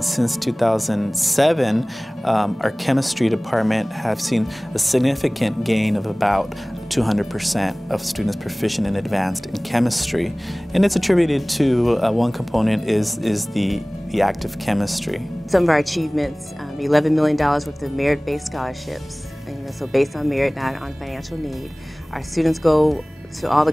Since 2007, um, our chemistry department have seen a significant gain of about 200% of students proficient and advanced in chemistry. And it's attributed to uh, one component is, is the, the active chemistry. Some of our achievements, um, $11 million worth of merit-based scholarships, and so based on merit, not on financial need. Our students go to all the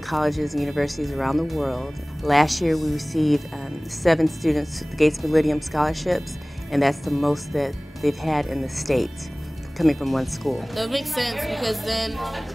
colleges and universities around the world. Last year we received um, seven students the Gates Millennium Scholarships, and that's the most that they've had in the state coming from one school. That makes sense because then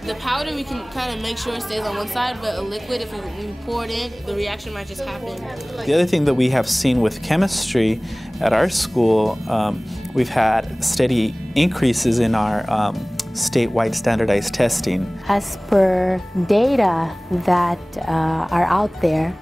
the powder we can kind of make sure it stays on one side, but a liquid, if we, we pour it in, the reaction might just happen. The other thing that we have seen with chemistry at our school, um, we've had steady increases in our um, statewide standardized testing. As per data that uh, are out there,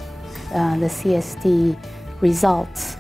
uh, the CST results,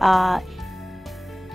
uh,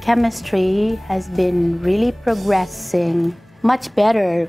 chemistry has been really progressing much better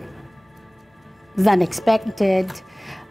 than expected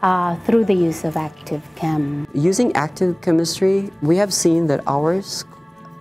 uh, through the use of active chem. Using active chemistry, we have seen that our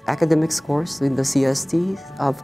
academic scores in the CST have,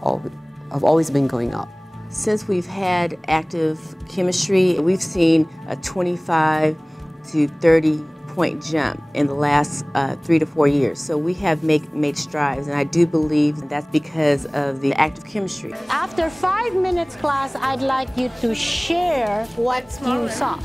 have always been going up. Since we've had active chemistry, we've seen a 25 to 30 point jump in the last uh, three to four years. So we have make, made strides, and I do believe that's because of the active chemistry. After five minutes class, I'd like you to share what you saw.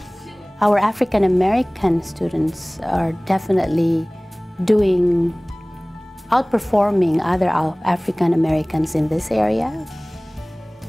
Our African American students are definitely doing, outperforming other African Americans in this area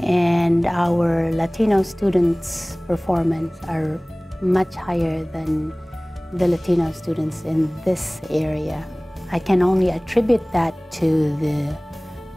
and our Latino students' performance are much higher than the Latino students in this area. I can only attribute that to the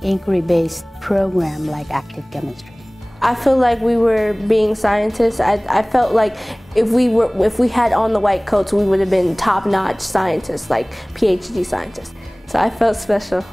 inquiry-based program like active chemistry. I feel like we were being scientists. I, I felt like if we were if we had on the white coats, we would have been top-notch scientists, like PhD scientists. So I felt special.